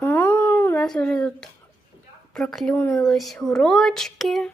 О, у нас вже тут проклюнулись гурочки,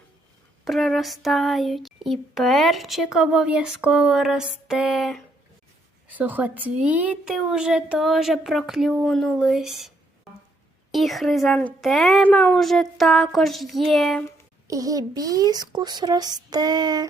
проростають, і перчик обов'язково росте. Сухоцвіти вже теж проклюнулись. І хризантема вже також є. І гібіскус росте.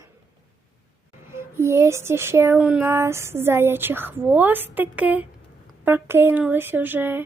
Є ще у нас заячі хвостики, прокинулись уже.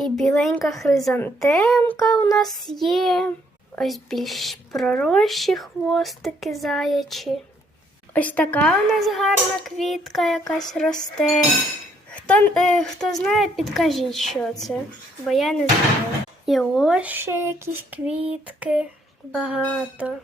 І біленька хризантемка у нас є. Ось більш пророщі хвостики заячі. Ось така у нас гарна квітка якась росте. Хто, е, хто знає, підкажіть, що це, бо я не знаю. І ось ще якісь квітки багато.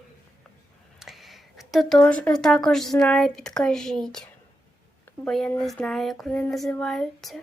Хто тож, також знає, підкажіть, бо я не знаю, як вони називаються.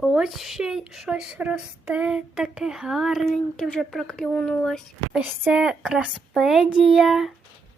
Ось ще щось росте, таке гарненьке вже проклюнулось. Ось це краспедія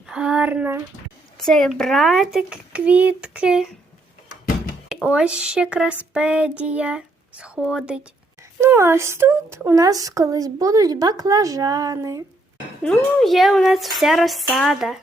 гарна. Це братики квітки. Ось ще краспедія сходить. Ну, а ось тут у нас колись будуть баклажани. Ну, є у нас вся розсада.